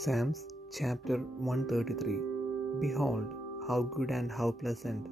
Psalms chapter 133 Behold, how good and how pleasant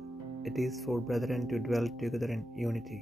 it is for brethren to dwell together in unity.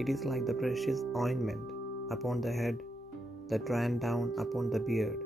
It is like the precious ointment upon the head that ran down upon the beard,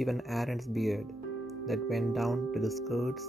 even Aaron's beard that went down to the skirts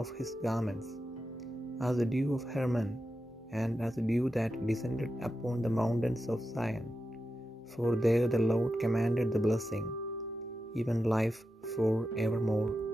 of his garments, as the dew of Hermon, and as the dew that descended upon the mountains of Zion. For there the Lord commanded the blessing, even life more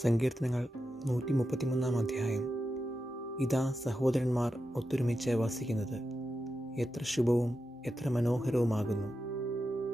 സങ്കീർത്തനങ്ങൾ നൂറ്റി മുപ്പത്തിമൂന്നാം അധ്യായം. ഇതാ സഹോദരന്മാർ ഒത്തൊരുമിച്ച് വസിക്കുന്നത്. എത്ര ശുഭവും എത്ര മനോഹരവുമാകുന്നു.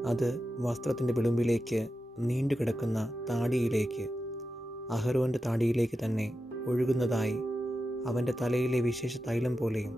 അത് വസ്ത്രത്തിന്റെ വിളുമ്പിലേക്ക് നീണ്ടുകിടക്കുന്ന താടിയിലേക്ക് അഹരോന്റെ താടിയിലേക്ക് തന്നെ ഒഴുകുന്നതായി അവന്റെ തലയിലെ വിശേഷ തൈലം പോലെയും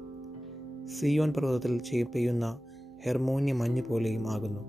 സിയോൻ പർവതത്തിൽ ചെയ്യപ്പെയ്യുന്ന ഹെർമോന്യ മഞ്ഞ് പോലെയും ആകുന്നു.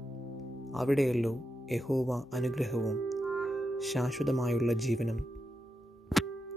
അവിടെയല്ലോ യഹോവ അനുഗ്രഹവും ശാശ്വതമായുള്ള ജീവനും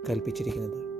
കൽപ്പിച്ചിരിക്കുന്നത്.